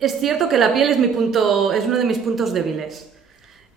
es cierto que la piel es, mi punto, es uno de mis puntos débiles.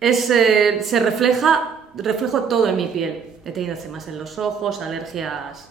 Es, eh, se refleja, reflejo todo en mi piel. He tenido edemas en los ojos, alergias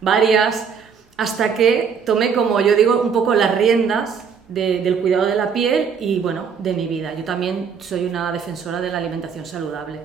varias, hasta que tomé, como yo digo, un poco las riendas del cuidado de la piel y, bueno, de mi vida. Yo también soy una defensora de la alimentación saludable.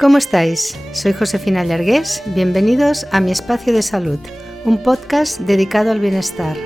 ¿Cómo estáis? Soy Josefina Llargués. Bienvenidos a Mi Espacio de Salud, un podcast dedicado al bienestar.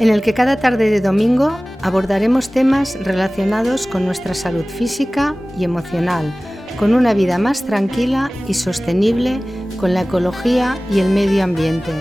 En el que cada tarde de domingo abordaremos temas relacionados con nuestra salud física y emocional, con una vida más tranquila y sostenible con la ecología y el medio ambiente.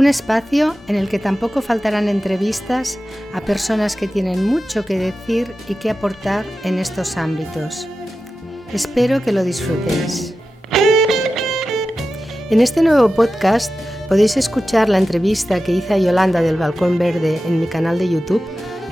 Un espacio en el que tampoco faltarán entrevistas a personas que tienen mucho que decir y que aportar en estos ámbitos. Espero que lo disfrutéis. En este nuevo podcast podéis escuchar la entrevista que hice a Yolanda del Balcón Verde en mi canal de YouTube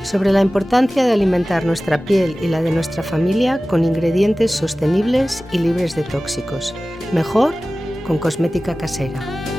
sobre la importancia de alimentar nuestra piel y la de nuestra familia con ingredientes sostenibles y libres de tóxicos. Mejor con cosmética casera.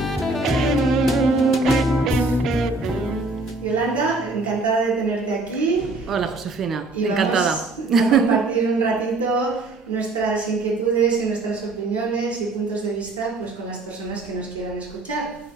Josefina, encantada. a compartir un ratito nuestras inquietudes y nuestras opiniones y puntos de vista pues, con las personas que nos quieran escuchar.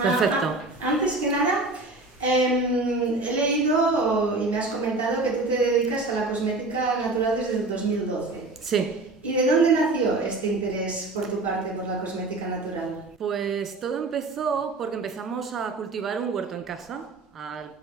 Perfecto. antes que nada, em, he leído y me has comentado que tú te dedicas a la cosmética natural desde el 2012. Sí. ¿Y de dónde nació este interés por tu parte por la cosmética natural? Pues todo empezó porque empezamos a cultivar un huerto en casa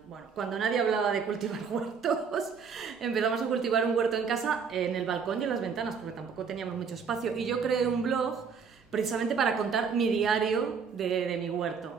bueno, cuando nadie hablaba de cultivar huertos, empezamos a cultivar un huerto en casa, en el balcón y en las ventanas, porque tampoco teníamos mucho espacio. Y yo creé un blog precisamente para contar mi diario de, mi huerto.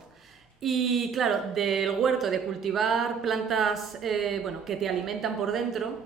Y claro, del huerto, de cultivar plantas eh, bueno, que te alimentan por dentro,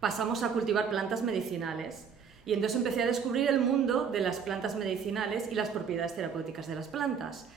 pasamos a cultivar plantas medicinales. Y entonces empecé a descubrir el mundo de las plantas medicinales y las propiedades terapéuticas de las plantas.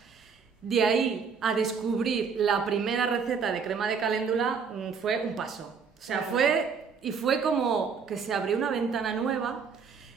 De ahí a descubrir la primera receta de crema de caléndula mm, fue un paso. O sea, fue y fue como que se abrió una ventana nueva.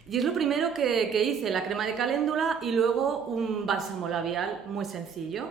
Y es lo primero que, hice, la crema de caléndula y luego un bálsamo labial muy sencillo.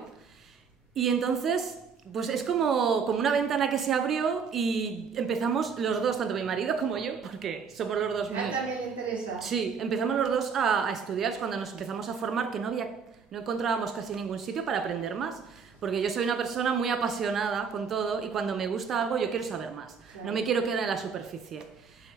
Y entonces, pues es como, como una ventana que se abrió y empezamos los dos, tanto mi marido como yo, porque somos los dos... ¿A también le interesa? Sí, empezamos los dos a, a estudiar, cuando nos empezamos a formar, que no había no encontrábamos casi ningún sitio para aprender más, porque yo soy una persona muy apasionada con todo y cuando me gusta algo yo quiero saber más, no me quiero quedar en la superficie.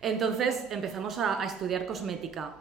Entonces empezamos a, estudiar cosmética.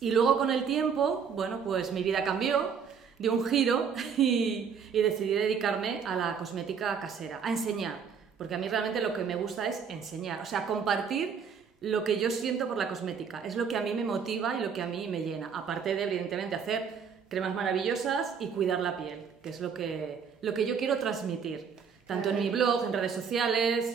Y luego con el tiempo, bueno, pues mi vida cambió, dio un giro y, y decidí dedicarme a la cosmética casera, a enseñar, porque a mí realmente lo que me gusta es enseñar, o sea, compartir lo que yo siento por la cosmética, es lo que a mí me motiva y lo que a mí me llena, aparte de evidentemente hacer cremas maravillosas y cuidar la piel, que es lo que, lo que yo quiero transmitir, tanto en mi blog, en redes sociales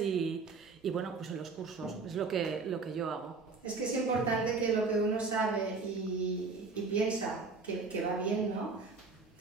y, y bueno, pues en los cursos, es lo que, lo que yo hago. Es que es importante que lo que uno sabe y, piensa que, que, va bien, ¿no?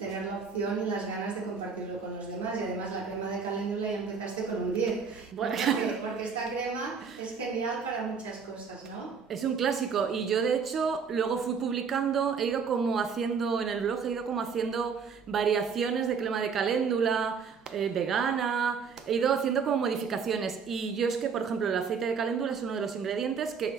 Tener la opción y las ganas de compartirlo con los demás. Y además la crema de caléndula ya empezaste con un 10. Bueno. Porque, esta crema es genial para muchas cosas, ¿no? Es un clásico y yo de hecho luego fui publicando, he ido como haciendo en el blog, he ido como haciendo variaciones de crema de caléndula, eh, vegana, he ido haciendo como modificaciones. Y yo es que, por ejemplo, el aceite de caléndula es uno de los ingredientes que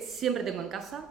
siempre tengo en casa,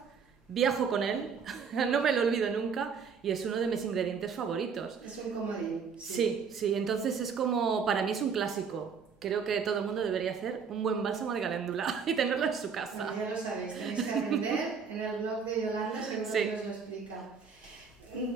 viajo con él, no me lo olvido nunca y es uno de mis ingredientes favoritos. Es un comodín. Sí. sí, entonces es como, para mí es un clásico. Creo que todo el mundo debería hacer un buen bálsamo de caléndula y tenerlo en su casa. ya lo sabéis, tenéis que aprender en el blog de Yolanda, seguro que os lo explica.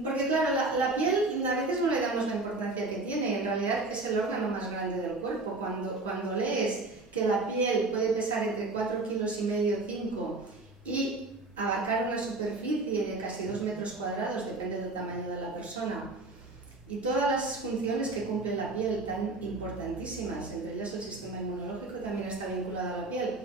Porque claro, la, la, piel a veces no le damos la importancia que tiene, en realidad es el órgano más grande del cuerpo. Cuando, cuando lees que la piel puede pesar entre 4 kilos y medio, 5 y abarcar una superficie de casi 2 metros cuadrados, depende del tamaño de la persona, y todas las funciones que cumple la piel, tan importantísimas, entre ellas el sistema inmunológico también está vinculado a la piel,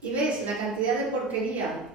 y ves la cantidad de porquería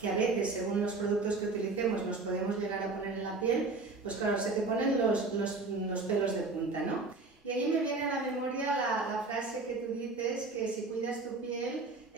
que a veces, según los productos que utilicemos, nos podemos llegar a poner en la piel, pues claro, se te ponen los, los, los pelos de punta, ¿no? Y ahí me viene a la memoria la, frase que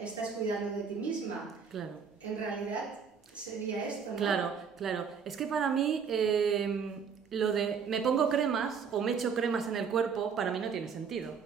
estás cuidando de ti misma. Claro. En realidad sería esto, ¿no? Claro, claro. Es que para mí eh, lo de me pongo cremas o me echo cremas en el cuerpo, para mí no tiene sentido.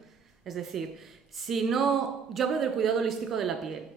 Es decir, si no, yo hablo del cuidado holístico de la piel.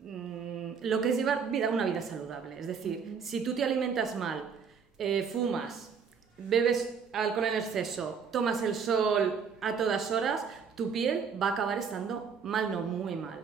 Mm, lo que es llevar vida, una vida saludable. Es decir, si tú te alimentas mal, eh, fumas, bebes alcohol en exceso, tomas el sol a todas horas, tu piel va a acabar estando mal, no muy mal.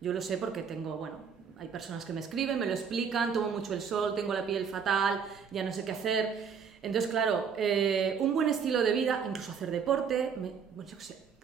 Yo lo sé porque tengo, bueno, hay personas que me escriben, me lo explican, tomo mucho el sol, tengo la piel fatal, ya no sé qué hacer. Entonces, claro, eh, un buen estilo de vida, incluso hacer deporte,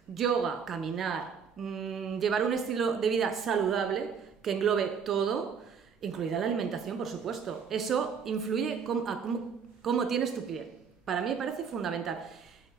yoga, caminar, mmm, llevar un estilo de vida saludable que englobe todo, incluida la alimentación, por supuesto. Eso influye cómo, cómo tienes tu piel. Para mí me parece fundamental.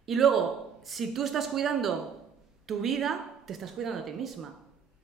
Y luego, si tú estás cuidando tu vida, te estás cuidando a ti misma.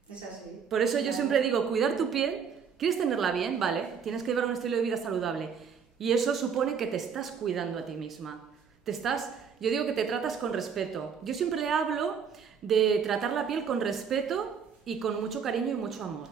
Es así. Por eso yo siempre digo, cuidar tu piel, ¿quieres tenerla bien? Vale, tienes que llevar un estilo de vida saludable. Y eso supone que te estás cuidando a ti misma. Te estás, yo digo que te tratas con respeto. Yo siempre le hablo de tratar la piel con respeto y con mucho cariño y mucho amor.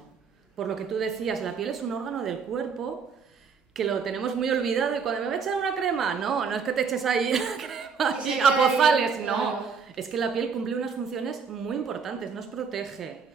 Por lo que tú decías, la piel es un órgano del cuerpo que lo tenemos muy olvidado y cuando me voy a echar una crema, no, no es que te eches ahí crema y a pozales, no. Es que la piel cumple unas funciones muy importantes, nos protege,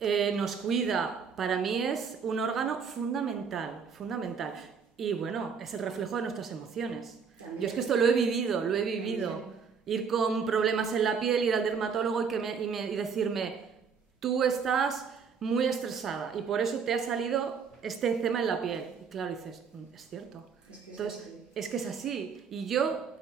eh, nos cuida. Para mí es un órgano fundamental, fundamental. Y bueno, es el reflejo de nuestras emociones. Yo es que esto lo he vivido, lo he vivido. Ir con problemas en la piel, ir al dermatólogo y, que me, y decirme, tú estás muy estresada y por eso te ha salido este tema en la piel claro, dices, mm, es cierto. Es que Entonces, es, que es así. Y yo,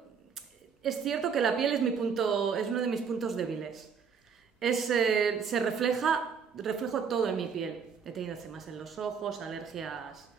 es cierto que la piel es, mi punto, es uno de mis puntos débiles. Es, eh, se refleja, reflejo todo en mi piel. He tenido edemas en los ojos, alergias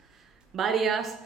varias,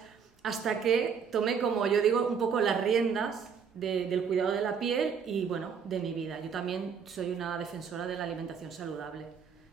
hasta que tomé, como yo digo, un poco las riendas del cuidado de la piel y, bueno, de mi vida. Yo también soy una defensora de la alimentación saludable.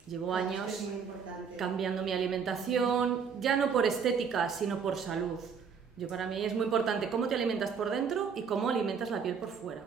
Llevo años cambiando mi alimentación, ya no por estética, sino por salud. Yo para mí es muy importante cómo te alimentas por dentro y cómo alimentas la piel por fuera.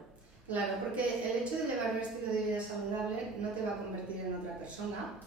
Claro, porque el hecho de llevar un estilo de vida saludable no te va a convertir en otra persona,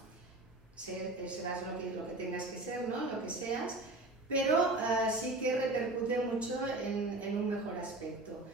serás lo que, lo que tengas que ser, ¿no? lo que seas, pero uh, sí que repercute mucho en, en un mejor aspecto.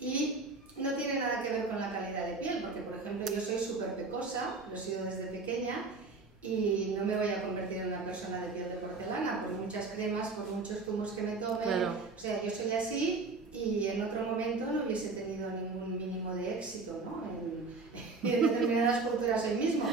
Y no tiene nada que ver con la calidad de piel, porque por ejemplo yo soy súper pecosa, lo he sido desde pequeña, y no me voy a convertir en una persona de piel de porcelana, por muchas cremas, por muchos zumos que me tome. O sea, yo soy así y en otro momento no hubiese tenido ningún mínimo de éxito ¿no? en, en determinadas culturas hoy mismo.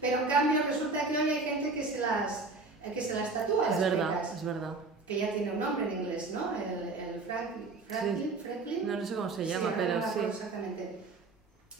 Pero en cambio resulta que hoy hay gente que se las, que se las tatúa. Es verdad, es verdad. Que ya tiene un nombre en inglés, ¿no? El, el Franklin, No, sé cómo se llama, pero sí. Exactamente.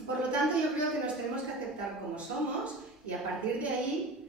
Por lo tanto, yo creo que nos tenemos que aceptar como somos y a partir de ahí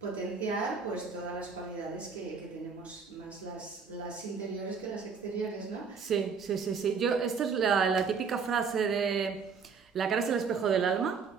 potenciar pues todas las cualidades que, que tenemos, más las, las, interiores que las exteriores, ¿no? Sí, sí, sí, sí. Yo, esta es la, la típica frase de la cara es el espejo del alma.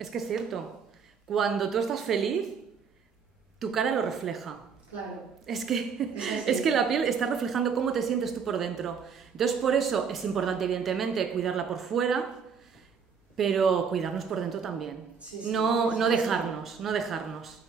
Es que es cierto. Cuando tú estás feliz, tu cara lo refleja. Claro. Es que, es, que la piel está reflejando cómo te sientes tú por dentro. Entonces, por eso es importante, evidentemente, cuidarla por fuera, pero cuidarnos por dentro también. no, no dejarnos, no dejarnos.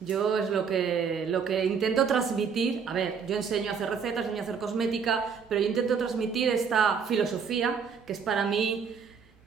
Yo es lo que, lo que intento transmitir. A ver, yo enseño a hacer recetas, enseño a hacer cosmética, pero yo intento transmitir esta filosofía que es para mí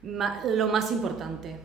lo más importante.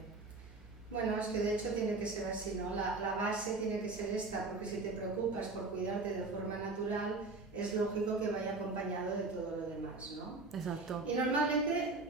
Bueno, es que de hecho tiene que ser así, ¿no? La, la, base tiene que ser esta, porque si te preocupas por cuidarte de forma natural, es lógico que vaya acompañado de todo lo demás, ¿no? Exacto. Y normalmente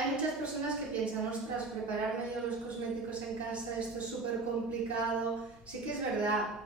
hay muchas personas que piensan, ostras, prepararme yo los cosméticos en casa, esto es súper complicado. Sí que es verdad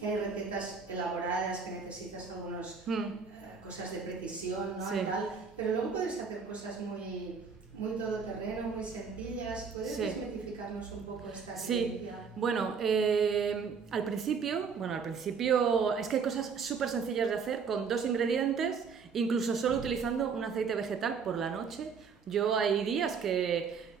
que hay recetas elaboradas que necesitas algunas hmm. eh, cosas de precisión, ¿no? tal, pero luego puedes hacer cosas muy muy todoterreno, muy sencillas. ¿Puedes sí. un poco esta Sí, bueno, eh, al principio, bueno, al principio es que hay cosas súper sencillas de hacer con dos ingredientes, incluso solo utilizando un aceite vegetal por la noche. Yo hay días que,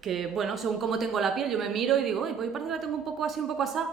que bueno, según cómo tengo la piel, yo me miro y digo, oye, pues parece que la tengo un poco así, un poco asá,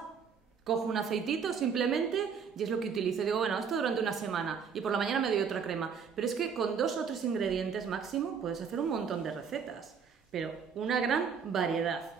cojo un aceitito simplemente y es lo que utilizo. Digo, bueno, esto durante una semana y por la mañana me doy otra crema. Pero es que con dos o tres ingredientes máximo puedes hacer un montón de recetas, pero una gran variedad.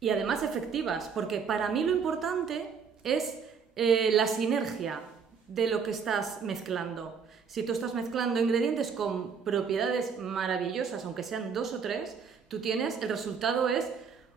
y además efectivas, porque para mí lo importante es eh, la sinergia de lo que estás mezclando. Si tú estás mezclando ingredientes con propiedades maravillosas, aunque sean dos o tres, tú tienes, el resultado es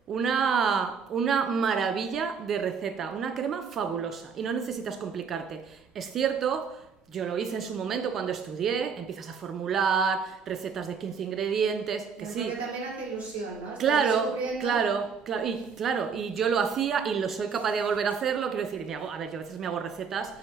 una, una maravilla de receta, una crema fabulosa y no necesitas complicarte. Es cierto, yo lo hice en su momento cuando estudié, empiezas a formular recetas de 15 ingredientes, que sí. Que también hace ilusión, ¿no? Claro, claro, claro, y claro, y yo lo hacía y lo soy capaz de volver a hacerlo, quiero decir, me hago, a ver, yo a veces me hago recetas,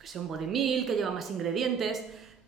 que sea un body meal, que lleva más ingredientes,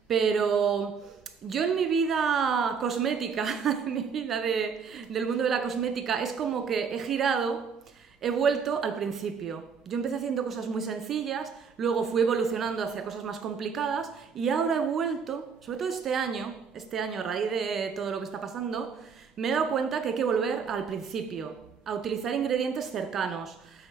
pero yo en mi vida cosmética, en mi vida del mundo de la cosmética, es como que he girado he vuelto al principio. Yo empecé haciendo cosas muy sencillas, luego fui evolucionando hacia cosas más complicadas y ahora he vuelto, sobre todo este año, este año a raíz de todo lo que está pasando, me he dado cuenta que hay que volver al principio, a utilizar ingredientes cercanos,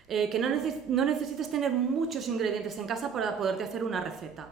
eh, que no, no, necesites tener muchos ingredientes en casa para poderte hacer una receta.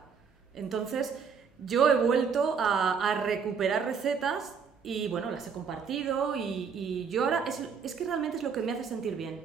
Entonces, yo he vuelto a, recuperar recetas y bueno, las he compartido y, yo ahora es, que realmente es lo que me hace sentir bien.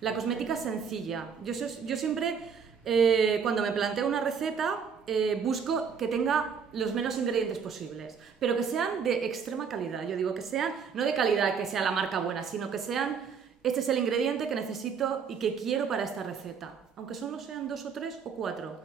La cosmética sencilla. Yo, yo siempre, eh, cuando me planteo una receta, eh, busco que tenga los menos ingredientes posibles, pero que sean de extrema calidad. Yo digo que sean, no de calidad, que sea la marca buena, sino que sean, este es el ingrediente que necesito y que quiero para esta receta, aunque solo sean dos o tres o cuatro.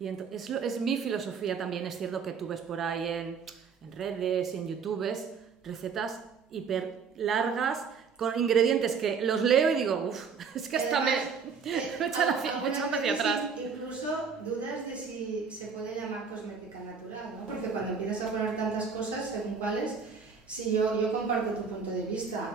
Y es, es, mi filosofía también, es cierto que tú ves por ahí en, en redes y en youtubes recetas hiper largas con ingredientes que los leo y digo, uff, es que hasta me, me echan hacia, hacia atrás. Incluso dudas de si se puede llamar cosmética natural, ¿no? Porque cuando empiezas a poner tantas cosas, según cuáles, si yo, yo comparto tu punto de vista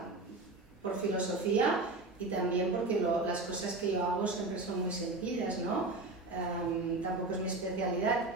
por filosofía y también porque las cosas que yo hago siempre son muy sencillas, ¿no? Em, tampoco es mi especialidad,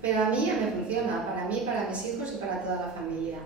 pero a mí ya me funciona, para mí, para mis hijos y para toda la familia.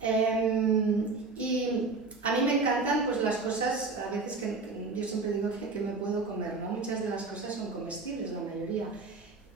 Em, y a mí me encantan pues, las cosas, a veces que, yo siempre digo que, que, me puedo comer, ¿no? Muchas de las cosas son comestibles, la mayoría.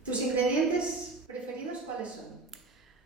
¿Tus ingredientes preferidos cuáles son?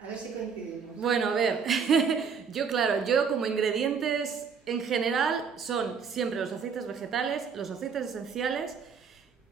A ver si coincidimos. Bueno, a ver, yo claro, yo como ingredientes en general son siempre los aceites vegetales, los aceites esenciales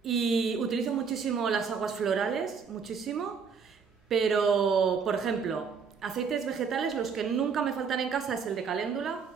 y utilizo muchísimo las aguas florales, muchísimo, pero por ejemplo, aceites vegetales, los que nunca me faltan en casa es el de caléndula,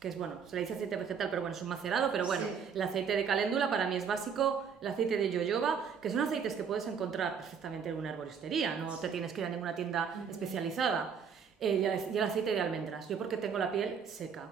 que es bueno, se le dice aceite vegetal, pero bueno, es un macerado, pero bueno, el aceite de caléndula para mí es básico, el aceite de yoyoba, que son aceites que puedes encontrar perfectamente en una herboristería, no te tienes que ir a ninguna tienda especializada. Eh, y, el, aceite de almendras, yo porque tengo la piel seca.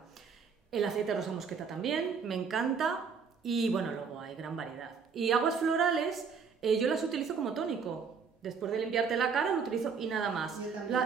El aceite de rosa mosqueta también, me encanta, y bueno, luego hay gran variedad. Y aguas florales, eh, yo las utilizo como tónico, Después de limpiarte la cara lo utilizo y nada más.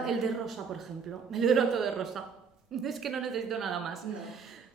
el de rosa, por ejemplo. El hidrato de rosa. Es que no necesito nada más.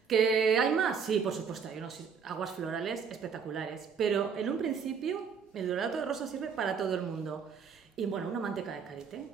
¿Que hay más? Sí, por supuesto, hay unos aguas florales espectaculares. Pero en un principio, el hidrato de rosa sirve para todo el mundo. Y bueno, una manteca de karité.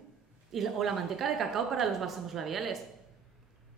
Y, o la manteca de cacao para los bálsamos labiales.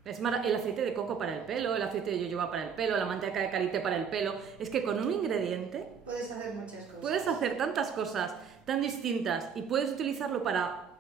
Es el aceite de coco para el pelo, el aceite de yoyoba para el pelo, la manteca de karité para el pelo. Es que con un ingrediente... Puedes hacer muchas cosas. Puedes hacer tantas cosas tan distintas y puedes utilizarlo para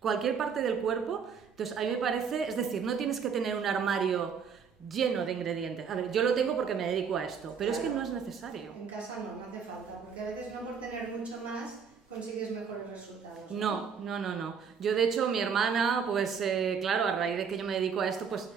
cualquier parte del cuerpo. Entonces, a mí me parece, es decir, no tienes que tener un armario lleno de ingredientes. A ver, yo lo tengo porque me dedico a esto, pero es que no es necesario. En casa no, no hace falta, porque a veces no por tener mucho más consigues mejores resultados. No, no, no, no. Yo de hecho, mi hermana, pues eh, claro, a raíz de que yo me dedico a esto, pues,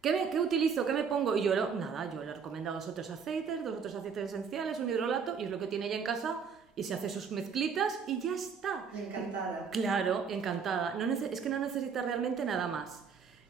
¿qué, ¿qué utilizo? ¿Qué me pongo? Y yo, nada, yo le he recomendado dos otros aceites, dos otros aceites esenciales, un hidrolato, y es lo que tiene ella en casa, y se hace sus mezclitas y ya está. Encantada. Claro, encantada. No es que no necesita realmente nada más.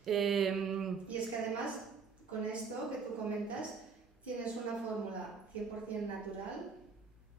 Em, y es que además, con esto que tú comentas, tienes una fórmula 100% natural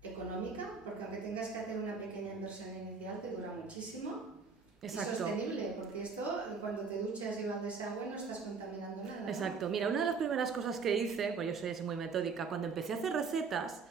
económica, porque aunque tengas que hacer una pequeña inversión inicial, te dura muchísimo. Exacto. Y sostenible, porque esto cuando te duchas y vas de agua no estás contaminando nada. Exacto. Mira, una de las primeras cosas que hice, pues yo soy muy metódica, cuando empecé a hacer recetas,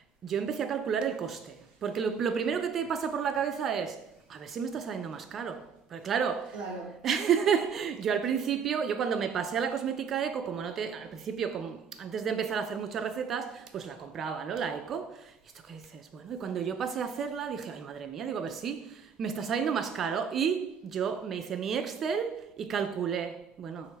yo empecé a calcular el coste. Porque lo, primero que te pasa por la cabeza es, a ver si me está saliendo más caro. Pero claro, claro. yo al principio, yo cuando me pasé a la cosmética eco, como no te, al principio, como, antes de empezar a hacer muchas recetas, pues la compraba, ¿no? La eco. ¿Esto qué dices? Bueno, y cuando yo pasé a hacerla dije, ay madre mía, digo, a ver si me está saliendo más caro. Y yo me hice mi Excel y calculé, bueno,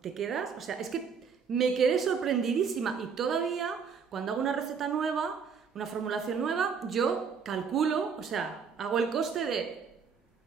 te quedas, o sea, es que Me quedé sorprendidísima y todavía cuando hago una receta nueva, una formulación nueva, yo calculo, o sea, hago el coste de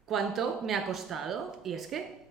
cuánto me ha costado y es que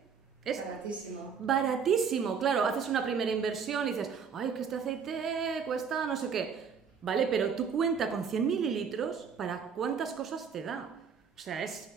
es baratísimo. Baratísimo, claro, haces una primera inversión y dices, ay, que este aceite cuesta no sé qué. Vale, pero tú cuenta con 100 mililitros para cuántas cosas te da. O sea, es,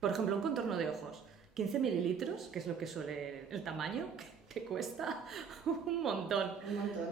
por ejemplo, un contorno de ojos. 15 mililitros, que es lo que suele el tamaño, que, cuesta un montón. Un montón.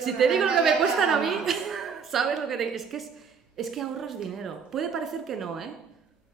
si te digo lo que me cuestan a mí, sabes lo que te... Es que, es, es que ahorras dinero. Puede parecer que no, ¿eh?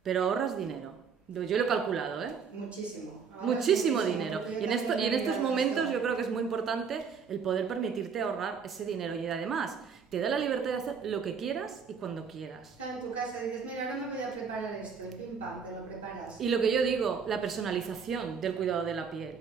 Pero ahorras dinero. Yo lo he calculado, ¿eh? Muchísimo. muchísimo dinero. Y en, esto, y en estos momentos yo creo que es muy importante el poder permitirte ahorrar ese dinero. Y además, te da la libertad de hacer lo que quieras y cuando quieras. En tu casa dices, mira, ahora me voy a preparar esto, y pim pam, te lo preparas. Y lo que yo digo, la personalización del cuidado de la piel.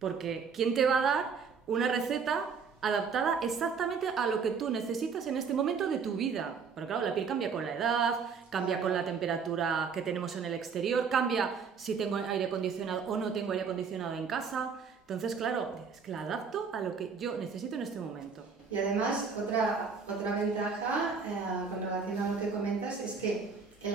Porque ¿quién te va a dar una receta adaptada exactamente a lo que tú necesitas en este momento de tu vida. Pero claro, la piel cambia con la edad, cambia con la temperatura que tenemos en el exterior, cambia si tengo aire acondicionado o no tengo aire acondicionado en casa. Entonces, claro, es que la adapto a lo que yo necesito en este momento. Y además, otra, otra ventaja eh, con relación a lo que comentas es que el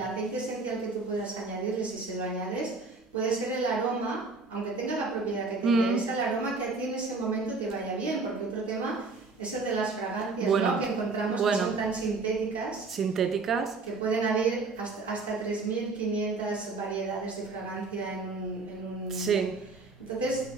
aceite esencial que tú puedas añadirle, si se lo añades, puede ser el aroma aunque tenga la propiedad que te mm. interesa, el aroma que a ti en ese momento te vaya bien, porque otro tema es el de las fragancias, ¿no? que encontramos que son tan sintéticas. Sintéticas. Que pueden haber hasta, hasta 3.500 variedades de fragancia en en un... Sí. Entonces,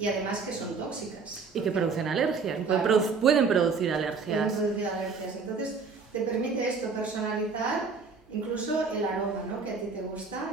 y además que son tóxicas. Y que producen alergias, pueden, pueden, producir alergias. Pueden producir alergias. Entonces, te permite esto personalizar incluso el aroma, ¿no? Que a ti te gusta.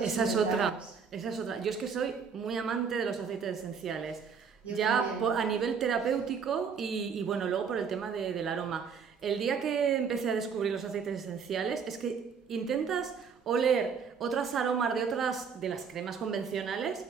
Esa es otra. Esa es otra. Yo es que soy muy amante de los aceites esenciales. ya a nivel terapéutico y, bueno, luego por el tema del aroma. El día que empecé a descubrir los aceites esenciales es que intentas oler otras aromas de otras de las cremas convencionales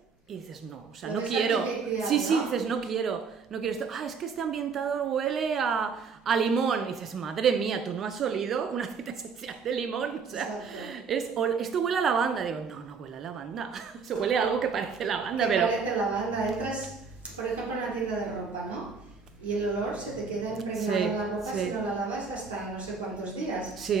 y dices, no, o sea, no quiero. sí, sí, dices, no quiero, no quiero esto. Ah, es que este ambientador huele a, a limón. Y dices, madre mía, tú no has olido un aceite esencial de limón. O sea, es, esto huele a lavanda. Digo, no, no huele a lavanda. Se huele a algo que parece lavanda, pero. Parece lavanda. Entras, por ejemplo, en una tienda de ropa, ¿no? Y el olor se te queda impregnado en la ropa si no la lavas hasta no sé cuántos días. Sí,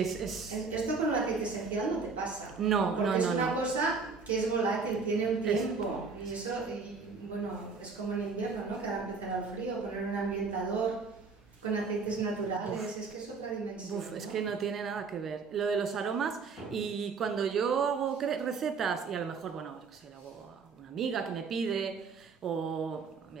es, Esto con el aceite esencial no te pasa. No, porque no, no. Es una cosa que es volátil, tiene un tiempo. Y eso, y, bueno, es como en invierno, ¿no? Que ahora empezar el frío, poner un ambientador con aceites naturales, es que es otra dimensión. Uf, es que no tiene nada que ver. Lo de los aromas, y cuando yo hago recetas, y a lo mejor, bueno, yo qué sé, hago a una amiga que me pide, o mi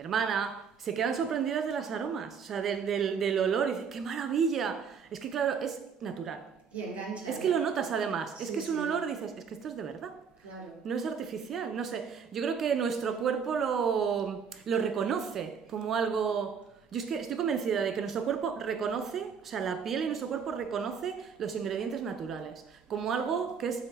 hermana, se quedan sorprendidas de los aromas, o sea, del, del, del olor, y dicen, ¡qué maravilla! Es que, claro, es natural. Y engancha. Es que lo notas además, es que es un olor, dices, es que esto es de verdad. Claro. No es artificial, no sé. Yo creo que nuestro cuerpo lo, lo reconoce como algo yo es que estoy convencida de que nuestro cuerpo reconoce, o sea, la piel y nuestro cuerpo reconoce los ingredientes naturales como algo que es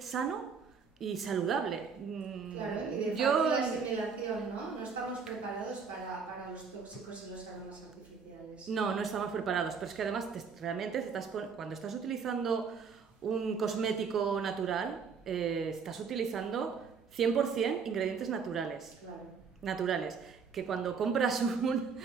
sano y saludable. Mm, claro, y de Yo... la asimilación, ¿no? No estamos preparados para, para, los tóxicos y los aromas artificiales. No, no estamos preparados, pero es que además realmente estás, cuando estás utilizando un cosmético natural, eh, estás utilizando 100% ingredientes naturales. Claro. Naturales que cuando compras un,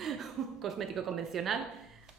cosmético convencional,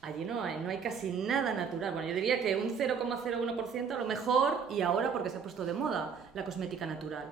allí no hay, no hay casi nada natural. Bueno, yo diría que un 0,01% a lo mejor, y ahora porque se ha puesto de moda la cosmética natural.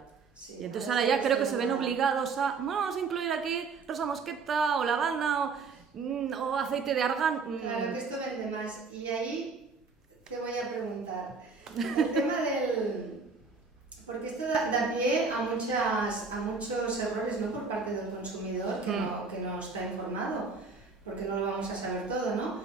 y entonces ahora ya creo que se ven obligados a, vamos a incluir aquí rosa mosqueta o lavanda o, mm, o aceite de argán. Mm. Claro que esto vende más. Y ahí te voy a preguntar, el tema del porque esto da, pie a, muchas, a muchos errores ¿no? por parte del consumidor que, hmm. no, que no está informado, porque no lo vamos a saber todo, ¿no?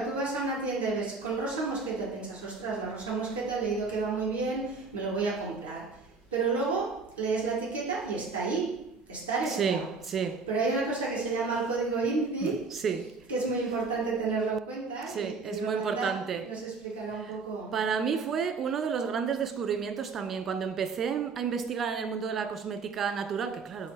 Claro, tú vas a una tienda y ves con rosa mosqueta, piensas, ostras, la rosa mosqueta he leído que va muy bien, me lo voy a comprar. Pero luego lees la etiqueta y está ahí, está en Sí, sí. Pero hay una cosa que se llama el código INCI, sí que es muy importante tenerlo en cuenta. Sí, es muy importante. ¿Nos explicará un poco? Para mí fue uno de los grandes descubrimientos también, cuando empecé a investigar en el mundo de la cosmética natural, que claro,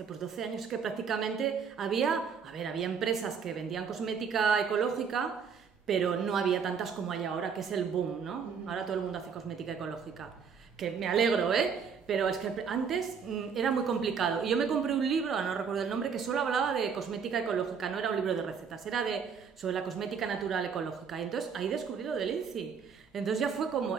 hace pues 12 años que prácticamente había, a ver, había empresas que vendían cosmética ecológica, pero no había tantas como hay ahora, que es el boom, ¿no? Ahora todo el mundo hace cosmética ecológica. que me alegro, ¿eh? Pero es que antes mm, era muy complicado. Y yo me compré un libro, no recuerdo el nombre, que solo hablaba de cosmética ecológica, no era un libro de recetas, era de sobre la cosmética natural ecológica. Y entonces ahí descubrí lo del INCI. Entonces ya fue como,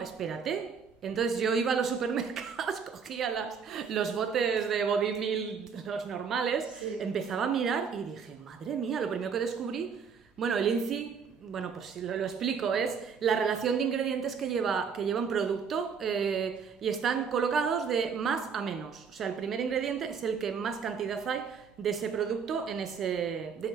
espérate. Entonces yo iba a los supermercados, cogía las, los botes de Body Meal, los normales, empezaba a mirar y dije, madre mía, lo primero que descubrí, bueno, el INCI bueno, pues lo, lo, explico, es la relación de ingredientes que lleva, que lleva un producto eh, y están colocados de más a menos. O sea, el primer ingrediente es el que más cantidad hay de ese producto en ese,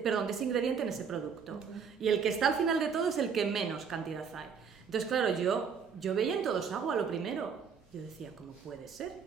perdón, de ese ingrediente en ese producto. Y el que está al final de todo es el que menos cantidad hay. Entonces, claro, yo, yo veía en todos agua lo primero. Yo decía, ¿cómo puede ser?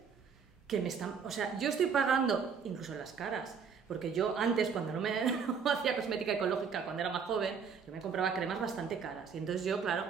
Que me están, o sea, yo estoy pagando, incluso las caras, porque yo antes, cuando no me hacía cosmética ecológica, cuando era más joven, yo me compraba cremas bastante caras. Y entonces yo, claro,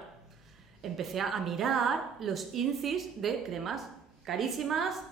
empecé a mirar los índices de cremas carísimas,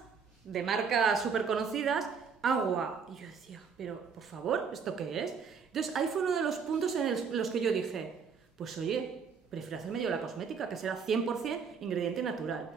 de marcas súper conocidas, agua. Y yo decía, pero por favor, ¿esto qué es? Entonces ahí fue uno de los puntos en los que yo dije, pues oye, prefiero hacerme yo la cosmética, que será 100% ingrediente natural.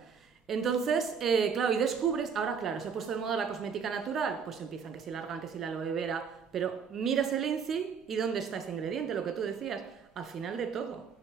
Entonces, eh, claro, y descubres, ahora claro, se ha puesto de moda la cosmética natural, pues empiezan que si largan, que si la aloe vera, pero miras el INCI y dónde está ese ingrediente, lo que tú decías, al final de todo.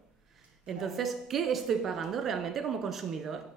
Entonces, ¿qué estoy pagando realmente como consumidor?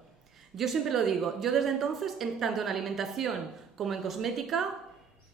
Yo siempre lo digo, yo desde entonces, tanto en alimentación como en cosmética,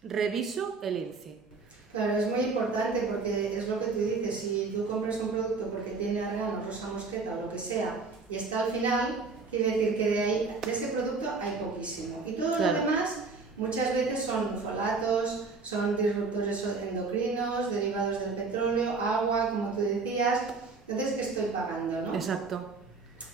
reviso el INCI. Claro, es muy importante porque es lo que tú dices, si tú compras un producto porque tiene argano, rosa mosqueta o lo que sea, y está al final, Quiere decir que de, ahí, de ese producto hay poquísimo. Y todo lo demás muchas veces son folatos, son disruptores endocrinos, derivados del petróleo, agua, como tú decías. Entonces, ¿qué estoy pagando? ¿no? Exacto.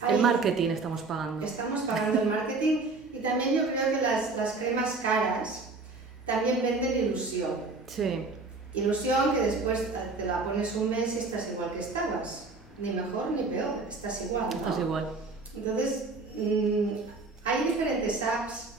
el marketing estamos pagando. Estamos pagando el marketing y también yo creo que las, las cremas caras también venden ilusión. Sí. Ilusión que después te la pones un mes y estás igual que estabas. Ni mejor ni peor, estás igual. ¿no? Estás igual. Entonces, mm, hay diferentes apps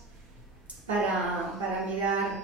para, para mirar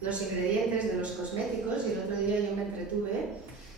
los ingredientes de los cosméticos y el otro día yo me entretuve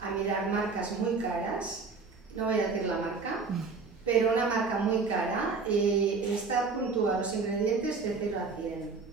a mirar marcas muy caras, no voy a decir la marca, pero una marca muy cara y está puntúa los ingredientes de 0 a 100.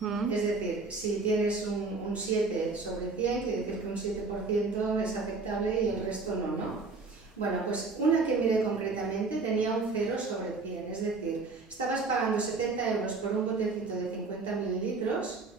Mm. Es decir, si tienes un, un 7 sobre 100, quiere decir que un 7% es aceptable y el resto no, ¿no? Bueno, pues una que miré concretamente tenía un 0 sobre 100, es decir, estabas pagando 70 euros por un botecito de 50 mililitros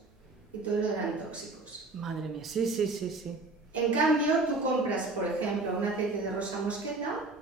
y todos eran tóxicos. Madre mía, sí, sí, sí, sí. En cambio, tú compras, por ejemplo, un aceite de rosa mosqueta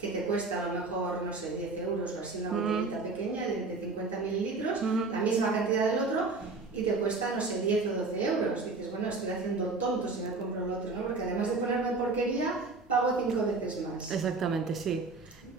que te cuesta a lo mejor, no sé, 10 euros o así, una botellita pequeña de, 50 mililitros, la misma cantidad del otro, y te cuesta, no sé, 10 o 12 euros. Y dices, bueno, estoy haciendo tonto si me compro el otro, ¿no? Porque además de ponerme porquería, pago cinco veces más. Exactamente, sí.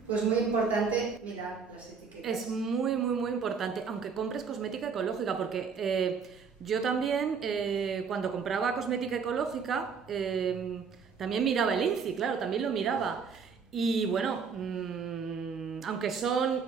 Pues muy importante mirar las etiquetas. Es muy, muy, muy importante, aunque compres cosmética ecológica, porque eh, yo también, eh, cuando compraba cosmética ecológica, eh, también miraba el INCI, claro, también lo miraba. Y bueno, mm, aunque son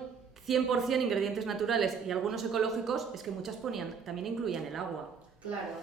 100% ingredientes naturales y algunos ecológicos, es que muchas ponían, también incluían el agua. Claro.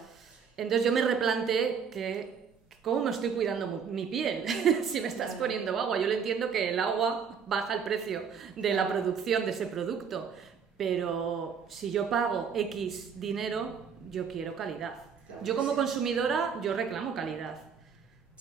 Entonces yo me replanteé que ¿cómo me estoy cuidando mi piel si me estás poniendo agua? Yo le entiendo que el agua baja el precio de la producción de ese producto, pero si yo pago X dinero, yo quiero calidad. Yo como consumidora, yo reclamo calidad.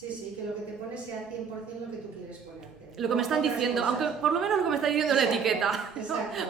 Sí, sí, que lo que te pones sea 100% lo que tú quieres ponerte. Lo que me están diciendo, aunque por lo menos lo que me está diciendo en la etiqueta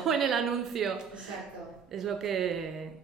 o en el anuncio. Exacto. Es lo que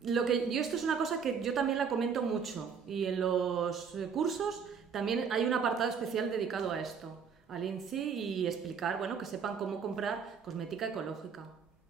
lo que yo esto es una cosa que yo también la comento mucho y en los cursos también hay un apartado especial dedicado a esto, al INCI y explicar, bueno, que sepan cómo comprar cosmética ecológica.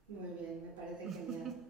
Muy bien, me parece genial.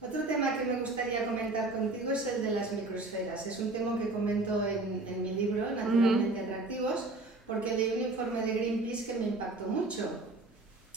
Otro tema que me gustaría comentar contigo es el de las microesferas. Es un tema que comento en, en mi libro, Naturalmente Atractivos, porque leí un informe de Greenpeace que me impactó mucho.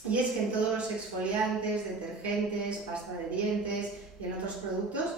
Y es que en todos los exfoliantes, detergentes, pasta de dientes, y en otros productos,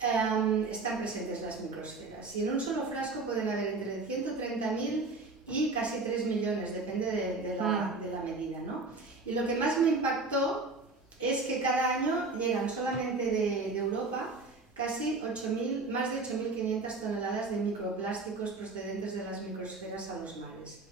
em, están presentes las microsferas. Y en un solo frasco pueden haber entre 130.000 y casi 3 millones, depende de, la, ah. de, la, medida. ¿no? Y lo que más me impactó es que cada año llegan solamente de, de Europa casi 8.000, más de 8.500 toneladas de microplásticos procedentes de las microsferas a los mares.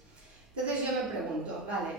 Entonces yo me pregunto, vale,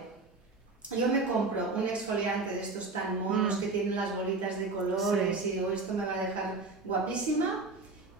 yo me compro un exfoliante de estos tan monos Mm. que tienen las bolitas de colores y digo, esto me va a dejar guapísima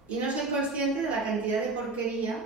y no soy consciente de la cantidad de porquería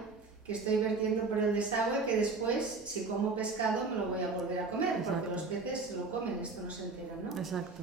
que estoy vertiendo por el desagüe que después, si como pescado, me lo voy a volver a comer, Exacto. porque los peces lo comen, esto no se enteran, ¿no? Exacto.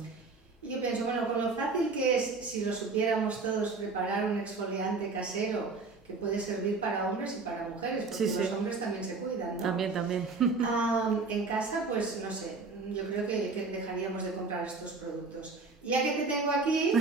Y yo pienso, bueno, con lo fácil que es, si lo supiéramos todos, preparar un exfoliante casero que puede servir para hombres y para mujeres, porque Sí, sí. los hombres también se cuidan, ¿no? También, también. Am, en casa, pues no sé, yo creo que, que dejaríamos de comprar estos productos. Ya que te tengo aquí,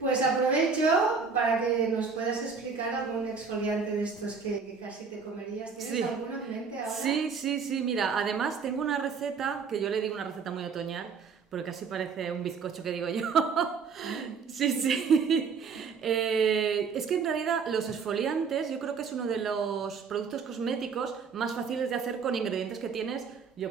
pues aprovecho para que nos puedas explicar algún exfoliante de estos que, que casi te comerías. ¿Tienes Sí. alguno en mente ahora? Sí, sí, sí, mira, además tengo una receta que yo le digo una receta muy otoñal, porque casi parece un bizcocho que digo yo. sí, sí. Eh, es que en realidad los esfoliantes yo creo que es uno de los productos cosméticos más fáciles de hacer con ingredientes que tienes yo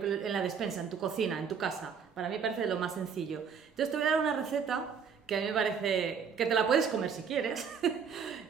en la despensa, en tu cocina, en tu casa. Para mí parece lo más sencillo. Entonces te voy a dar una receta que a mí me parece que te la puedes comer si quieres.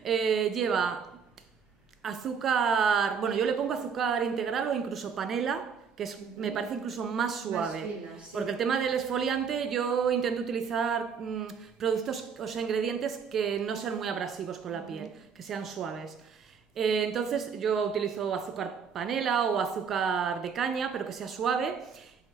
Eh, lleva azúcar, bueno, yo le pongo azúcar integral o incluso panela, que es, me parece incluso más suave. fina, sí. Porque el tema del esfoliante yo intento utilizar mm, productos, o sea, ingredientes que no sean muy abrasivos con la piel, que sean suaves. Eh, entonces yo utilizo azúcar panela o azúcar de caña, pero que sea suave.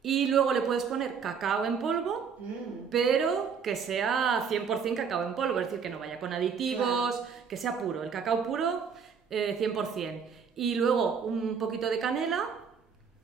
Y luego le puedes poner cacao en polvo, Mm, pero que sea 100% cacao en polvo, es decir, que no vaya con aditivos, que sea puro, el cacao puro eh, 100%. Y luego un poquito de canela,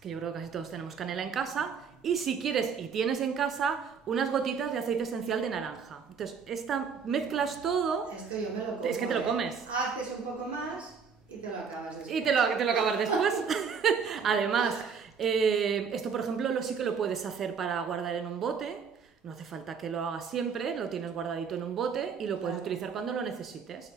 que yo creo que casi todos tenemos canela en casa, y si quieres y tienes en casa, unas gotitas de aceite esencial de naranja. Entonces, esta, mezclas todo Esto yo me lo como. Es que te lo ¿eh? comes. Haces un poco más y te lo acabas después. y te lo, te lo acabas después. Además, eh, esto por ejemplo lo, sí que lo puedes hacer para guardar en un bote. No hace falta que lo hagas siempre, lo tienes guardadito en un bote y lo puedes Claro. utilizar cuando lo necesites.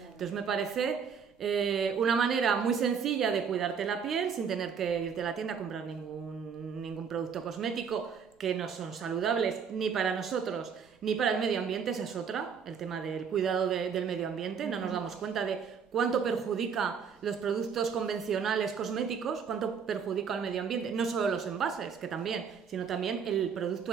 Entonces me parece eh, una manera muy sencilla de cuidarte la piel sin tener que irte a la tienda a comprar ningún, ningún producto cosmético que no son saludables ni para nosotros ni para el medio ambiente. Esa es otra, el tema del cuidado de- del medio ambiente. No nos damos cuenta de cuánto perjudica los productos convencionales cosméticos, cuánto perjudica al medio ambiente. No solo los envases, que también, sino también el producto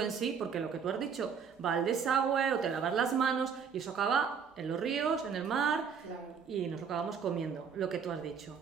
en sí, porque lo que tú has dicho va al desagüe o te lavas las manos y eso acaba en los ríos, en el mar y nos lo acabamos comiendo, lo que tú has dicho.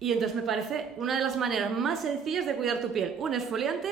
Y entonces me parece una de las maneras más sencillas de cuidar tu piel, un exfoliante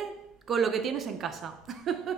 con lo que tienes en casa.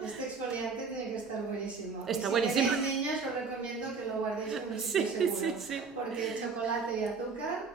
Este exfoliante tiene que estar buenísimo. Está Y buenísimo. Si niños, os recomiendo que lo guardéis en un Sí, sitio seguro. sí, sí. Porque chocolate y azúcar,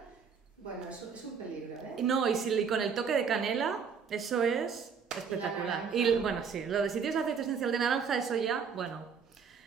bueno, es un, es un peligro, ¿eh? No, y si y con el toque de canela, eso es espectacular. Y bueno, sí, lo de si tienes aceite esencial de naranja, eso ya, bueno,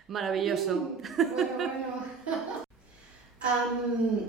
maravilloso. Bueno, bueno. Am,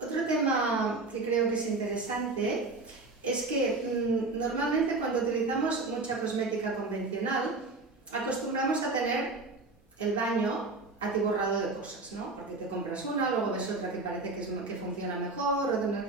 otro tema que creo que es interesante es que mm, normalmente cuando utilizamos mucha cosmética convencional acostumbramos a tener el baño atiborrado de cosas, ¿no? Porque te compras una, luego ves otra que parece que, es, que funciona mejor. otra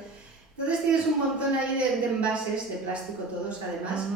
Entonces tienes un montón ahí de, de envases, de plástico todos además,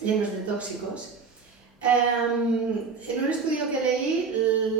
llenos de tóxicos. Em, en un estudio que leí,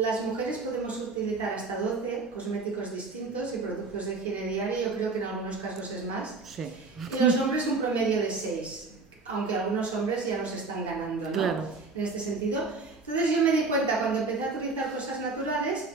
las mujeres podemos utilizar hasta 12 cosméticos distintos y productos de higiene diaria, yo creo que en algunos casos es más, Sí, y los hombres un promedio de 6, aunque algunos hombres ya nos están ganando ¿no? Claro. en este sentido. Entonces yo me di cuenta cuando empecé a utilizar cosas naturales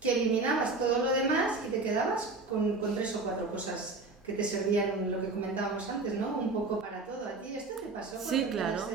que eliminabas todo lo demás y te quedabas con, con tres o cuatro cosas que te servían, lo que comentábamos antes, ¿no? Un poco para todo. ¿A ti esto te pasó? Sí, claro.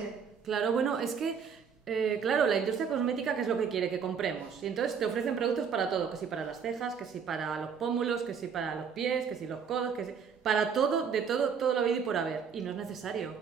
Claro, bueno, es que, eh, claro, la industria cosmética, ¿qué es lo que quiere? Que compremos. Y entonces te ofrecen productos para todo, que si para las cejas, que si para los pómulos, que si para los pies, que si los codos, que si... Para todo, de todo, todo lo habido y por haber. Y no es necesario.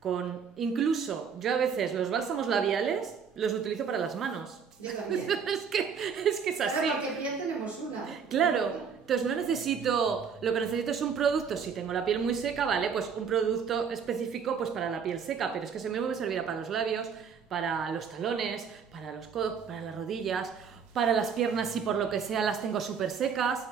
Con, incluso, yo a veces los bálsamos labiales los utilizo para las manos. Yo también. es, que, es que es así. Claro, porque tenemos una. Claro, entonces no necesito, lo que necesito es un producto, si tengo la piel muy seca, vale, pues un producto específico pues para la piel seca, pero es que ese mismo me servirá para los labios, para los talones, para los codos, para las rodillas, para las piernas si por lo que sea las tengo súper secas.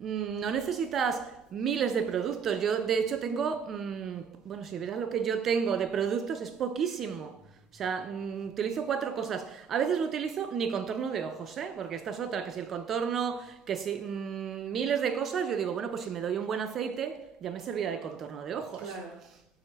Mm, No necesitas miles de productos. Yo, de hecho, tengo, mm, bueno, si vieras lo que yo tengo de productos, es poquísimo. O sea, mm, utilizo cuatro cosas. A veces no utilizo ni contorno de ojos, ¿eh? Porque esta es otra, que si el contorno, que si mm, miles de cosas, yo digo, bueno, pues si me doy un buen aceite, ya me servirá de contorno de ojos. Claro.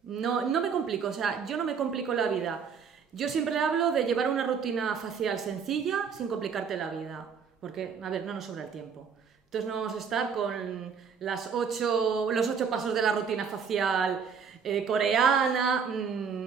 No, no me complico, o sea, yo no me complico la vida. Yo siempre hablo de llevar una rutina facial sencilla sin complicarte la vida, porque, a ver, no nos sobra el tiempo. Entonces no vamos a estar con las ocho, los ocho pasos de la rutina facial eh, coreana. Mm,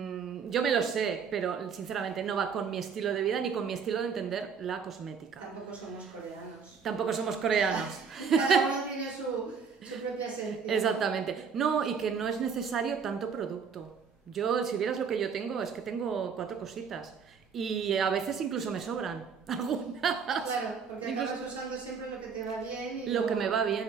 yo me lo sé, pero sinceramente no va con mi estilo de vida ni con mi estilo de entender la cosmética. Tampoco somos coreanos. Tampoco somos coreanos. Cada uno tiene su, su propia esencia. Exactamente. No, y que no es necesario tanto producto. Yo, si vieras lo que yo tengo, es que tengo cuatro cositas. Y a veces incluso me sobran algunas. Claro, porque acabas usando siempre lo que te va bien. Y Lo que me va bien,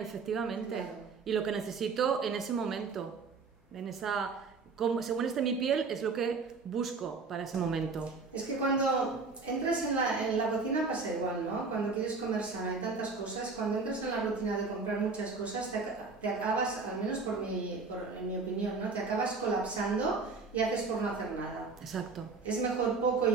efectivamente. Claro. Y lo que necesito en ese momento. En esa. Como- según esté mi piel, es lo que busco para ese momento. Es que cuando entras en la, en la cocina pasa igual, ¿no? Cuando quieres comer sano hay tantas cosas, cuando entras en la rutina de comprar muchas cosas, te, aca- te acabas, al menos por mi, por, en mi opinión, ¿no? Te acabas colapsando y haces por no hacer nada. Exacto. Es mejor poco y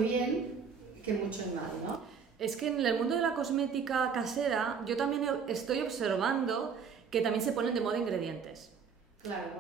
bien que mucho y mal, ¿no? Es que en el mundo de la cosmética casera, yo también estoy observando que también se ponen de moda ingredientes.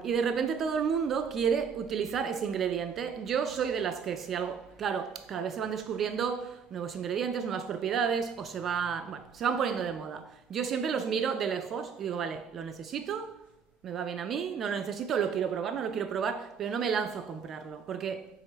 Y de repente todo el mundo quiere utilizar ese ingrediente. Yo soy de las que si algo, claro, cada vez se van descubriendo nuevos ingredientes, nuevas propiedades o se van, bueno, se van poniendo de moda. Yo siempre los miro de lejos y digo, vale, lo necesito, me va bien a mí, no lo necesito, lo quiero probar, no lo quiero probar, pero no me lanzo a comprarlo porque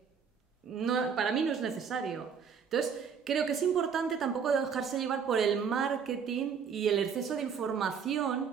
no, para mí no es necesario. Entonces, creo que es importante tampoco dejarse llevar por el marketing y el exceso de información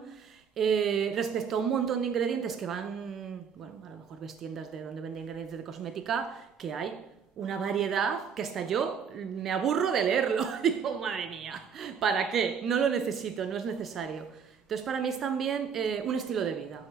eh, respecto a un montón de ingredientes que van, bueno, a lo mejor ves tiendas de donde venden ingredientes de cosmética, que hay una variedad que hasta yo me aburro de leerlo. Digo, madre mía, ¿para qué? No lo necesito, no es necesario. Entonces, para mí es también eh, un estilo de vida,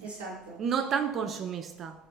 Exacto. no tan consumista.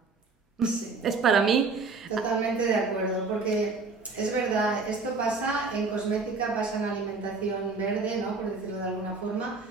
Sí. Es para mí, Totalmente de acuerdo, porque es verdad, esto pasa en cosmética, pasa en alimentación verde, ¿no? por decirlo de alguna forma.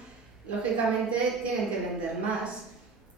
Lógicamente tienen que vender más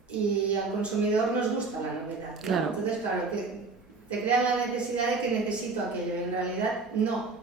y al consumidor nos gusta la novedad. ¿no? Claro. Entonces, claro, te, te crea la necesidad de que necesito aquello, y en realidad no.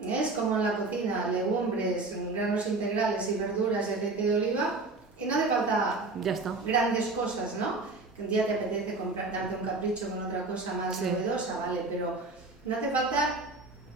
Es como en la cocina, legumbres, granos integrales y verduras aceite de oliva, y no hace falta ya está. grandes cosas, ¿no? Que un día te apetece comprar, darte un capricho con otra cosa más Sí. novedosa, ¿vale? Pero no hace falta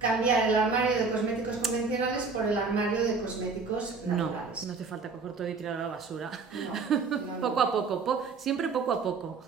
cambiar el armario de cosméticos convencionales por el armario de cosméticos No, naturales. no hace falta coger todo y tirarlo a la basura. No, no, no. Poco a poco, po- siempre poco a poco.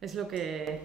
Es lo que...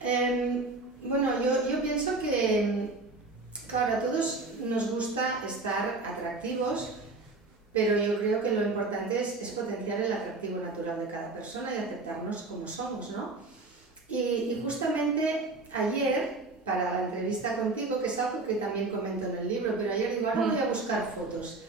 Em, bueno, yo, yo pienso que, claro, a todos nos gusta estar atractivos, pero yo creo que lo importante es, es potenciar el atractivo natural de cada persona y aceptarnos como somos, ¿no? Y, y justamente ayer, para la entrevista contigo, que es algo que también comento en el libro, pero ayer digo, ahora voy a buscar fotos.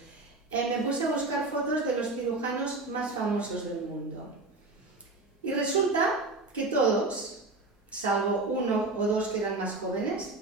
Eh, me puse a buscar fotos de los cirujanos más famosos del mundo. Y resulta que todos, salvo uno o dos que eran más jóvenes,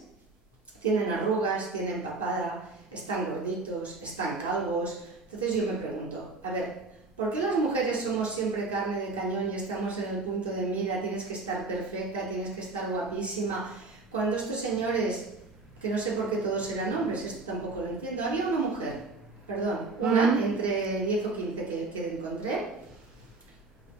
tienen arrugas, tienen papada, están gorditos, están calvos. Entonces yo me pregunto, a ver, ¿por qué las mujeres somos siempre carne de cañón y estamos en el punto de mira, tienes que estar perfecta, tienes que estar guapísima? Cuando estos señores, que no sé por qué todos eran hombres, esto tampoco lo entiendo, había una mujer, perdón, una Ujú. entre 10 o 15 que, que encontré,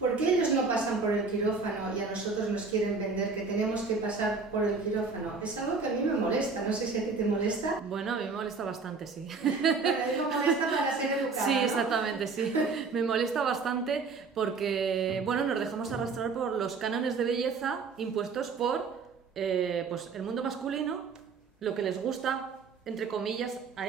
¿Por qué ellos no pasan por el quirófano y a nosotros nos quieren vender que tenemos que pasar por el quirófano? Es algo que a mí me molesta, no sé si a ti te molesta. Bueno, a mí me molesta bastante, sí. Pero digo molesta para ser educada. Sí, ¿no? exactamente, sí. Me molesta bastante porque, bueno, nos dejamos arrastrar por los cánones de belleza impuestos por eh, pues, el mundo masculino, lo que les gusta, entre comillas, a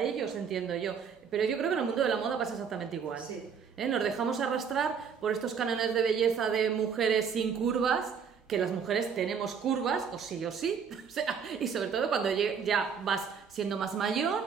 ellos, entiendo yo. Pero yo creo que en el mundo de la moda pasa exactamente igual. Sí. ¿eh? Nos dejamos arrastrar por estos cánones de belleza de mujeres sin curvas, que las mujeres tenemos curvas, o sí o sí. O sea, y sobre todo cuando ya vas siendo más mayor,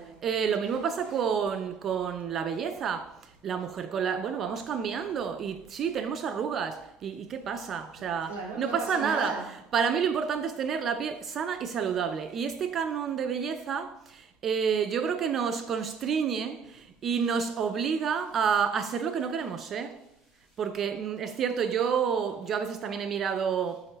eh, lo mismo pasa con, con la belleza. La mujer con la... Bueno, vamos cambiando y sí, tenemos arrugas. ¿Y, y qué pasa? O sea, Claro, no, pasa, nada. Para mí lo importante es tener la piel sana y saludable. Y este canon de belleza eh, yo creo que nos constriñe y nos obliga a, a ser lo que no queremos ser. Porque mm, es cierto, yo, yo a veces también he mirado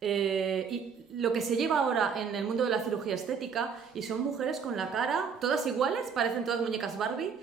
eh, y lo que se lleva ahora en el mundo de la cirugía estética y son mujeres con la cara todas iguales, parecen todas muñecas Barbie,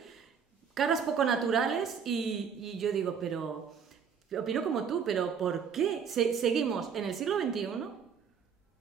caras poco naturales y, y yo digo, pero opino como tú, pero ¿por qué seguimos en el siglo XXI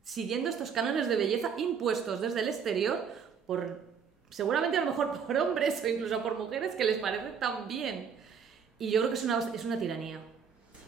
siguiendo estos cánones de belleza impuestos desde el exterior por, seguramente a lo mejor por hombres o incluso por mujeres que les parece tan bien? Y yo creo que es una, es una tiranía.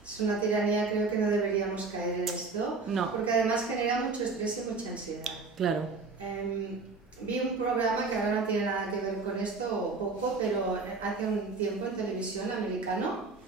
Es una tiranía, creo que no deberíamos caer en esto. No. Porque además genera mucho estrés y mucha ansiedad. Claro. Em, vi un programa que ahora no tiene nada que ver con esto, o poco, pero hace un tiempo en televisión americano,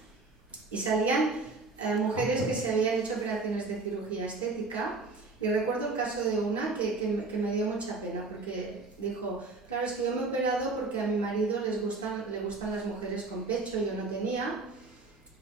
y salían eh, mujeres que se habían hecho operaciones de cirugía estética. Y recuerdo el caso de una que, que, me dio mucha pena porque dijo, claro, es que yo me he operado porque a mi marido les gustan, le gustan las mujeres con pecho, yo no tenía,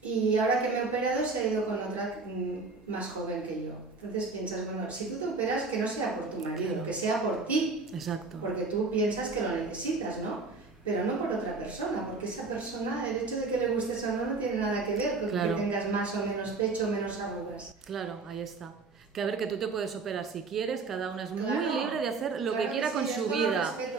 y ahora que me he operado se ha ido con otra mm, más joven que yo. Entonces piensas, bueno, si tú te operas, que no sea por tu marido, que sea por ti. Exacto. Porque tú piensas que lo necesitas, ¿no? pero no por otra persona, porque esa persona, el hecho de que le gustes o no, no tiene nada que ver con que tengas más o menos pecho o menos arrugas. Claro, ahí está. Que a ver, que tú te puedes operar si quieres, cada uno es muy libre de hacer lo que quiera con su vida. Respeto,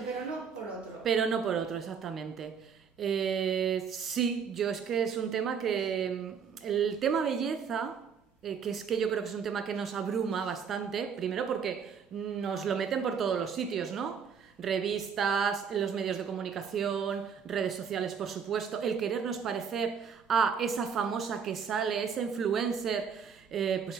pero no por otro. Pero no por otro, exactamente. Eh, sí, yo es que es un tema que. El tema belleza, eh, que es que yo creo que es un tema que nos abruma bastante, primero porque nos lo meten por todos los sitios, ¿no? revistas, los medios de comunicación, redes sociales, por supuesto, el querernos parecer a esa famosa que sale, esa influencer, eh, pues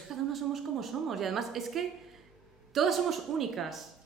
cada uno somos como somos y además es que todas somos únicas.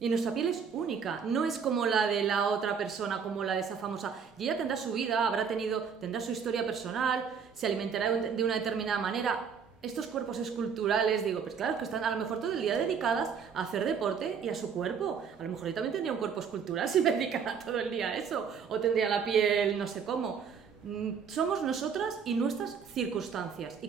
Y nuestra piel es única, no es como la de la otra persona, como la de esa famosa. Y ella tendrá su vida, habrá tenido, tendrá su historia personal, se alimentará de una determinada manera, estos cuerpos esculturales, digo, pues claro, que están a lo mejor todo el día dedicadas a hacer deporte y a su cuerpo. A lo mejor yo también tendría un cuerpo escultural si me dedicara todo el día a eso, o tendría la piel no sé cómo. Mm, somos nosotras y nuestras circunstancias, y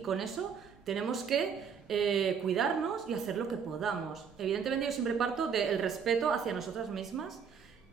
con eso tenemos que eh, cuidarnos y hacer lo que podamos. Evidentemente yo siempre parto del respeto hacia nosotras mismas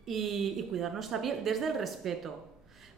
y, y cuidar nuestra piel desde el respeto.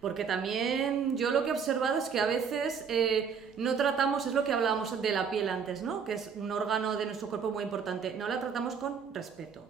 Porque también yo lo que he observado es que a veces eh, no tratamos, es lo que hablábamos de la piel antes, ¿no? Que es un órgano de nuestro cuerpo muy importante. No la tratamos con respeto.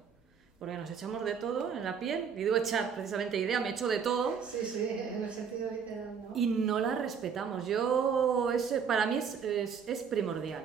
Porque nos echamos de todo en la piel. Y digo echar, precisamente idea, me echo de todo. Sí, sí, en el sentido literal, ¿no? Y no la respetamos. Yo, ese, para mí es, es, es primordial.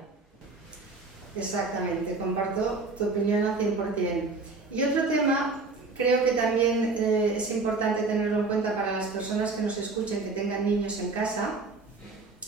Exactamente, comparto tu opinión al 100%. Y otro tema Creo que también eh, es importante tenerlo en cuenta para las personas que nos escuchen, que tengan niños en casa,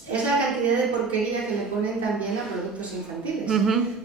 es la cantidad de porquería que le ponen también a productos infantiles.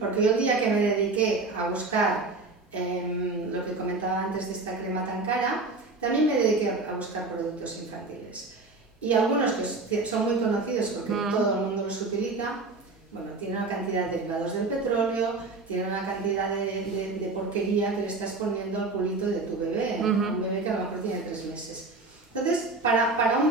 Porque yo el día que me dediqué a buscar em, lo que comentaba antes de esta crema tan cara, también me dediqué a buscar productos infantiles. Y algunos que son muy conocidos porque todo el mundo los utiliza, bueno, tiene una cantidad de derivados del petróleo, tiene una cantidad de, de, porquería que le estás poniendo al culito de tu bebé, un bebé que a lo mejor tiene tres meses. Entonces, para, para un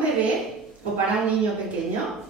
bebé o para un niño pequeño,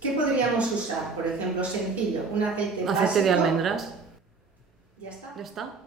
¿qué podríamos usar? Por ejemplo, sencillo, un aceite Aceite de almendras. Ya está. Ya está.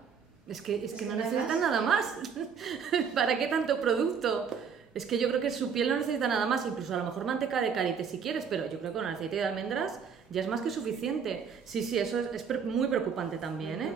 Es que, es que no necesitan nada más. ¿Para qué tanto producto? Es que yo creo que su piel no necesita nada más, incluso a lo mejor manteca de karité si quieres, pero yo creo que con aceite de almendras ya es más que suficiente. Sí, sí, eso es, muy preocupante también, ¿eh?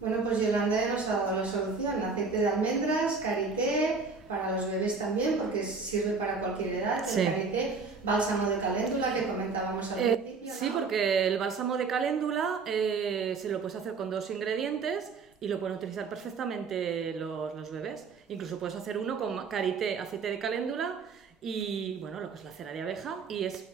Bueno, pues Yolanda ya nos ha dado la solución. Aceite de almendras, karité, para los bebés también, porque sirve para cualquier edad. El karité, bálsamo de caléndula que comentábamos al eh, principio. Sí, porque el bálsamo de caléndula eh, se lo puedes hacer con dos ingredientes y lo pueden utilizar perfectamente los, los bebés. Incluso puedes hacer uno con karité, aceite de caléndula y, bueno, lo que es la cera de abeja y es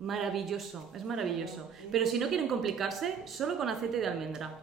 Maravilloso, es maravilloso. Pero si no quieren complicarse, solo con aceite de almendra.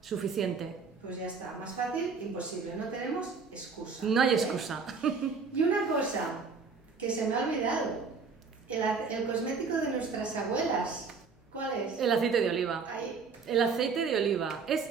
Suficiente. Pues ya está, más fácil, imposible. No tenemos excusa. No hay excusa. y una cosa que se me ha olvidado, el, el, cosmético de nuestras abuelas. ¿Cuál es? El aceite de oliva. El aceite de oliva es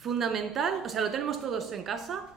fundamental, o sea, lo tenemos todos en casa.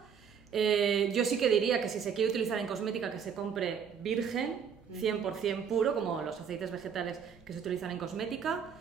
Eh, yo sí que diría que si se quiere utilizar en cosmética, que se compre virgen, 100% puro, como los aceites vegetales que se utilizan en cosmética.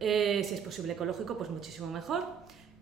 Eh, si es posible ecológico, pues muchísimo mejor.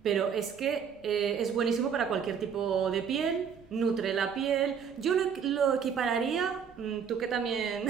Pero es que eh, es buenísimo para cualquier tipo de piel, nutre la piel. Yo lo, equipararía, mm, tú que también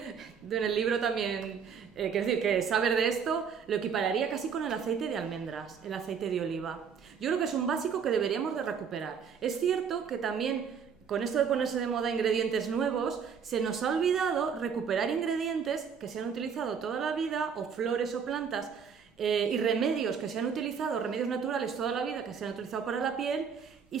en el libro también, eh, decir, que saber de esto, lo equipararía casi con el aceite de almendras, el aceite de oliva. Yo creo que es un básico que deberíamos de recuperar. Es cierto que también con esto de ponerse de moda ingredientes nuevos, se nos ha olvidado recuperar ingredientes que se han utilizado toda la vida, o flores o plantas, eh, y remedios que se han utilizado, remedios naturales toda la vida que se han utilizado para la piel, y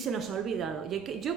se nos ha olvidado. Y yo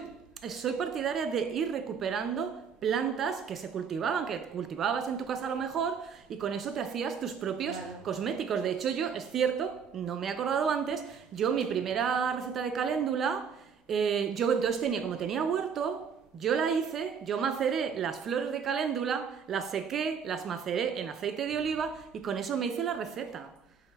soy partidaria de ir recuperando plantas que se cultivaban, que cultivabas en tu casa a lo mejor, y con eso te hacías tus propios cosméticos. De hecho, yo, es cierto, no me he acordado antes, yo mi primera receta de caléndula, eh, yo entonces tenía, como tenía huerto, yo la hice, yo maceré las flores de caléndula, las sequé, las maceré en aceite de oliva y con eso me hice la receta.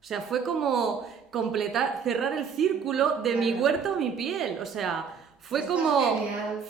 O sea, fue como completar, cerrar el círculo de mi huerto a mi piel. O sea, fue como,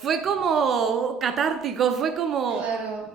fue como catártico, fue como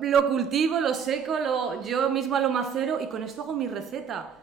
lo cultivo, lo seco, lo, yo misma lo macero y con esto hago mi receta.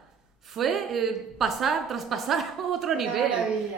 Fue eh, pasar, traspasar a otro nivel.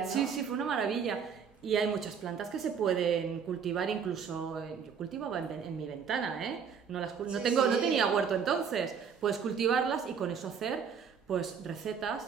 Sí, sí, fue una maravilla. Y hay muchas plantas que se pueden cultivar, incluso eh, yo cultivaba en, mi ventana, ¿eh? No, las, no, tengo, no tenía huerto entonces. Puedes cultivarlas y con eso hacer pues recetas.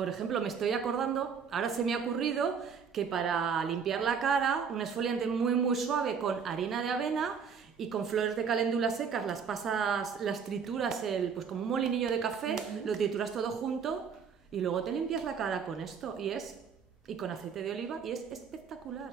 Por ejemplo, me estoy acordando, ahora se me ha ocurrido que para limpiar la cara, un esfoliante muy muy suave con harina de avena y con flores de caléndula secas las pasas, las trituras el, pues como un molinillo de café, lo trituras todo junto y luego te limpias la cara con esto y es y con aceite de oliva y es espectacular.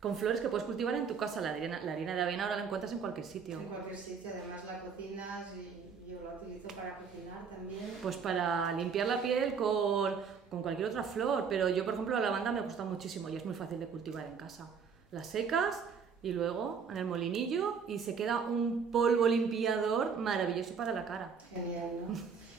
Con flores que puedes cultivar en tu casa, la harina, la harina de avena ahora la encuentras en cualquier sitio. En cualquier sitio, además la cocinas y yo la utilizo para cocinar también. Pues para limpiar la piel con con cualquier otra flor, pero yo, por ejemplo, la lavanda me gusta muchísimo y es muy fácil de cultivar en casa. La secas y luego en el molinillo y se queda un polvo limpiador maravilloso para la cara. Genial, ¿no?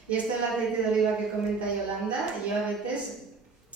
Y esto del aceite de oliva que comenta Yolanda, yo a veces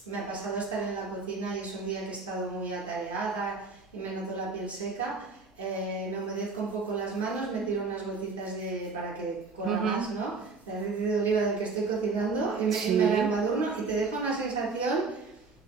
me ha pasado estar en la cocina y es un día que he estado muy atareada y me noto la piel seca, eh, me humedezco un poco las manos, me tiro unas gotitas de, para que corra más, ¿no? de aceite de oliva del que estoy cocinando y me, sí. me y te deja una sensación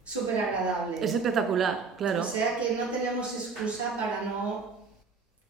súper agradable. Es espectacular, claro. O sea que no tenemos excusa para no...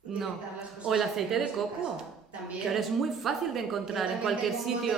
No. o el aceite de coco. También. Que ahora es muy fácil de encontrar en cualquier sitio.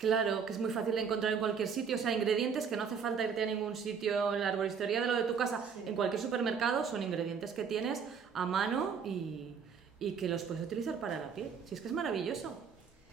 Claro, que es muy fácil de encontrar en cualquier sitio. O sea, ingredientes que no hace falta irte a ningún sitio en la arboristería de lo de tu casa. En cualquier supermercado son ingredientes que tienes a mano y, y que los puedes utilizar para la piel. Si es que es maravilloso.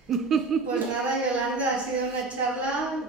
Pues nada, Yolanda, ha sido una charla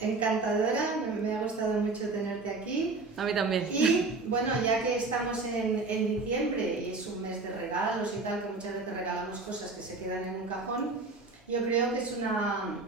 encantadora, me ha gustado mucho tenerte aquí. A mí también. Y bueno, ya que estamos en, en, diciembre y es un mes de regalos y tal, que muchas veces regalamos cosas que se quedan en un cajón, yo creo que es una,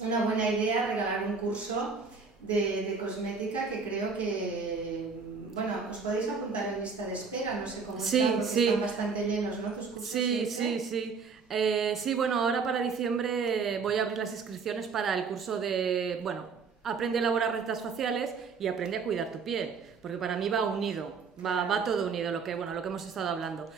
una buena idea regalar un curso de, de, cosmética que creo que, bueno, os podéis apuntar en lista de espera, no sé cómo sí, está, porque sí. están bastante llenos, ¿no? Tus cursos sí, sí, sí. Eh, sí, bueno, ahora para diciembre voy a abrir las inscripciones para el curso de, bueno, aprende a elaborar recetas faciales y aprende a cuidar tu piel, porque para mí va unido, va, va todo unido lo que, bueno, lo que hemos estado hablando.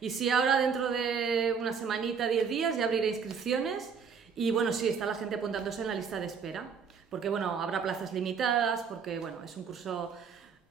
Y sí, ahora dentro de una semanita, 10 días, ya abriré inscripciones y bueno, sí, está la gente apuntándose en la lista de espera, porque bueno, habrá plazas limitadas, porque bueno, es un curso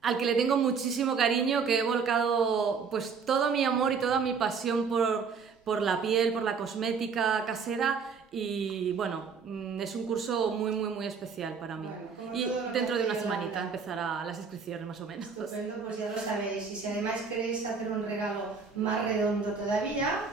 al que le tengo muchísimo cariño, que he volcado pues todo mi amor y toda mi pasión por por la piel, por la cosmética casera y bueno, mm, es un curso muy, muy, muy especial para mí. y dentro de una semanita empezará las inscripciones más o menos. Estupendo, pues ya lo sabéis. Y si además queréis hacer un regalo más redondo todavía,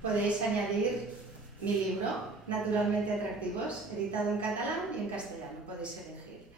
podéis añadir mi libro, Naturalmente Atractivos, editado en catalán y en castellano, podéis elegir.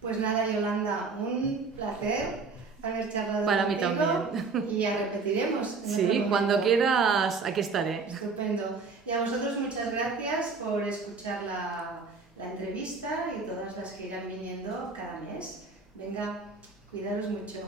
Pues nada, Yolanda, un placer haber charlado Para mí también. Y ya repetiremos. Sí, cuando quieras, aquí estaré. Estupendo. Y a vosotros muchas gracias por escuchar la, la entrevista y todas las que irán viniendo cada mes. Venga, cuidaros mucho.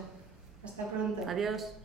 Hasta pronto. Adiós.